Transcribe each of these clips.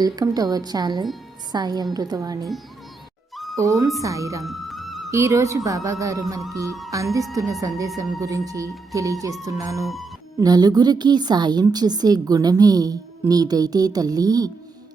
Welcome to our channel Sai Amruthavani. Om Sairam. ఈరోజు బాబాగారు మనకి అందిస్తున్న సందేశం గురించి తెలియజేస్తున్నాను. నలుగురికి సాయం చేసే గుణమే నీదైతే తల్లి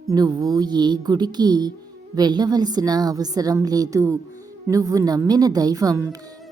నువ్వు ఏ గుడికి వెళ్ళవలసిన అవసరం లేదు. నువ్వు నమ్మిన దైవం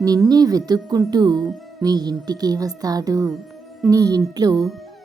నిన్నే వెతుక్కుంటూ మీ ఇంటికే వస్తాడు. నీ ఇంట్లో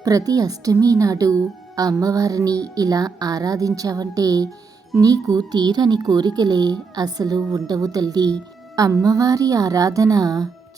ప్రతి అష్టమి నాడు అమ్మవారిని ఇలా ఆరాధించావంటే నీకు తీరని కోరికలే అసలు ఉండవు తల్లి. అమ్మవారి ఆరాధన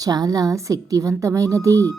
చాలా శక్తివంతమైనది.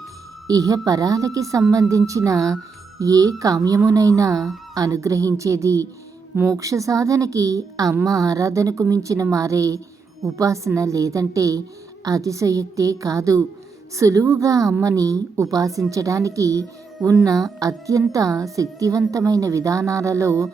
ఇహ పరాలకి సంబంధించిన ఏ కామ్యమునైనా అనుగ్రహించేది. మోక్ష సాధనకి అమ్మ ఆరాధనకు మించిన మారే ఉపాసన లేదంటే అతిశయోక్తే కాదు. సులువుగా అమ్మని ఉపాసించడానికి ఉన్న అత్యంత శక్తివంతమైన విధానాలలో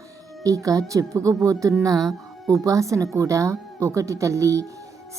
ఇక చెప్పుకోబోతున్న ఉపాసన కూడా ఒకటి తల్లి.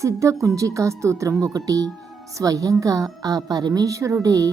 సిద్ధ కుంజికా స్తోత్రం ఒకటి. స్వయంగా ఆ పరమేశ్వరుడే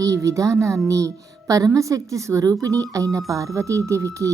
ఈ విధానాన్ని పరమశక్తి స్వరూపిణి అయిన పార్వతీదేవికి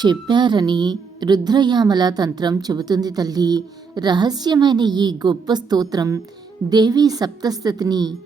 చెప్పారని రుద్రయామల తంత్రం చెబుతుంది తల్లి. రహస్యమైన ఈ గొప్ప స్తోత్రం దేవీ సప్తస్థతిని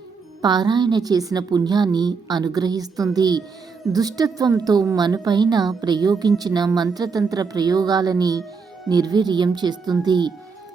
పారాయణ చేసిన పుణ్యాన్ని అనుగ్రహిస్తుంది. దుష్టత్వంతో మనపైన ప్రయోగించిన మంత్రతంత్ర ప్రయోగాలని నిర్వీర్యం చేస్తుంది.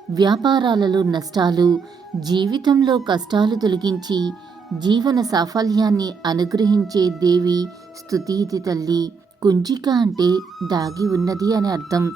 వ్యాపారాలలో నష్టాలు జీవితంలో కష్టాలు తొలగించి జీవన సాఫల్యాన్ని అనుగ్రహించే దేవి స్థుతీతి తల్లి. కుంజిక అంటే దాగి ఉన్నది అని అర్థం.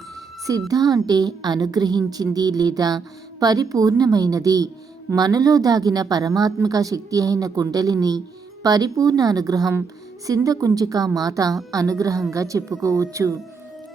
సిద్ధ అంటే అనుగ్రహించింది లేదా పరిపూర్ణమైనది. మనలో దాగిన పరమాత్మక శక్తి అయిన కుండలిని పరిపూర్ణ అనుగ్రహం సింధ కుంజిక మాత అనుగ్రహంగా చెప్పుకోవచ్చు.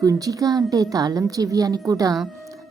కుంజిక అంటే తాళం చెవి అని కూడా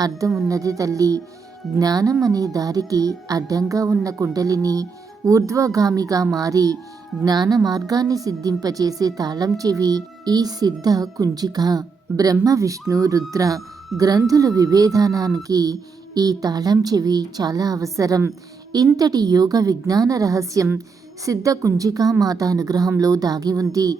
అర్థం ఉన్నది తల్లి. జ్ఞానం అనే దారికి అడ్డంగా ఉన్న కుండలిని ఊర్ధ్వగామిగా మారి జ్ఞాన మార్గాన్ని సిద్ధింపచేసే తాళం చెవి ఈ సిద్ధ కుంజిక బ్రహ్మ విష్ణు రుద్ర గ్రంథుల విభేదానానికి ఈ తాళం చెవి చాలా అవసరం. ఇంతటి యోగ విజ్ఞాన రహస్యం సిద్ధ కుంజికా మాత అనుగ్రహంలో దాగి ఉంది.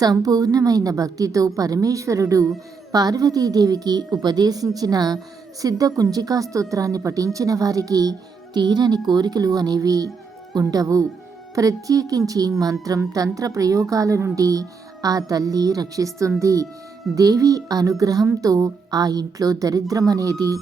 సంపూర్ణమైన భక్తితో పరమేశ్వరుడు పార్వతీదేవికి ఉపదేశించిన సిద్ధ కుంజికా స్తోత్రాన్ని పఠించిన వారికి తీరని కోరికలు అనేవి ఉండవు. ప్రత్యేకించి మంత్రం తంత్ర ప్రయోగాల నుండి ఆ తల్లి రక్షిస్తుంది. దేవి అనుగ్రహంతో ఆ ఇంట్లో దరిద్రం అనేది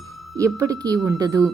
ఎప్పటికీ ఉండదు.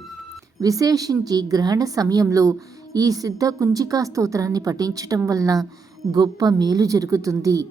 విశేషించి గ్రహణ సమయంలో ఈ సిద్ధ కుంజికా స్తోత్రాన్ని పఠించటం వలన గొప్ప మేలు జరుగుతుంది.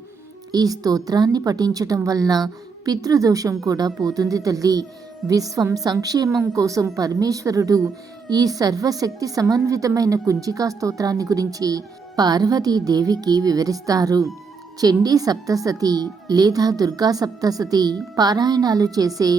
ఈ స్తోత్రాన్ని పఠించటం వలన పితృదోషం కూడా పోతుంది తల్లి. విశ్వం సంక్షేమం కోసం పరమేశ్వరుడు ఈ సర్వశక్తి సమన్వితమైన కుంజికా స్తోత్రాన్ని గురించి పార్వతీదేవికి వివరిస్తారు. చండీ సప్తసతి లేదా దుర్గా సప్తసతి పారాయణాలు చేసే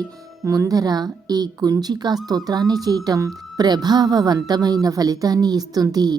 ముందర ఈ కుంజికా స్తోత్రాన్ని చేయటం ప్రభావవంతమైన ఫలితాన్ని ఇస్తుంది.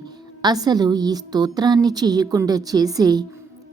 అసలు ఈ స్తోత్రాన్ని చేయకుండా చేసే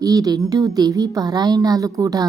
ఈ రెండు దేవీ పారాయణాలు కూడా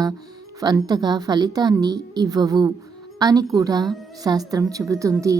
అంతగా ఫలితాన్ని ఇవ్వవు అని కూడా శాస్త్రం చెబుతుంది.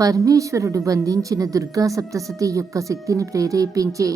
పరమేశ్వరుడు బంధించిన దుర్గా సప్తసతి యొక్క శక్తిని ప్రేరేపించే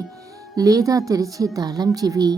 లేదా తెరిచే తాళం చెవి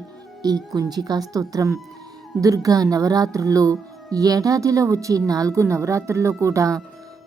ఈ కుంజికా స్తోత్రం. దుర్గా నవరాత్రుల్లో ఏడాదిలో వచ్చే నాలుగు నవరాత్రుల్లో కూడా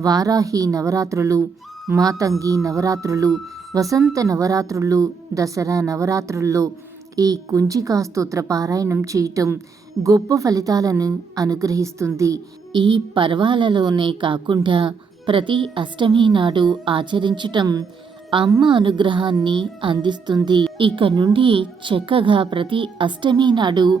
వారాహి నవరాత్రులు మాతంగి నవరాత్రులు వసంత నవరాత్రులు దసరా నవరాత్రుల్లో ఈ కుంజికా స్తోత్ర పారాయణం చేయటం గొప్ప ఫలితాలను అనుగ్రహిస్తుంది. ఈ పర్వాలలోనే కాకుండా ప్రతి అష్టమి నాడు ఆచరించటం అమ్మ అనుగ్రహాన్ని అందిస్తుంది. ఇక నుండి చక్కగా ప్రతి అష్టమి నాడు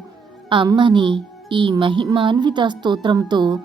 అమ్మని ఈ మహిమాన్విత స్తోత్రంతో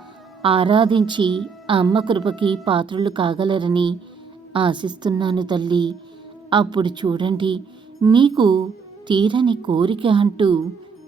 ఆరాధించి అమ్మ కృపకి పాత్రులు కాగలరని ఆశిస్తున్నాను తల్లి. అప్పుడు చూడండి మీకు తీరని కోరిక అంటూ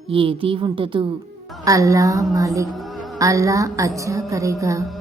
ఏదీ ఉండదు. అల్లా మాలిక్ అల్లా అచ్చా కరేగా.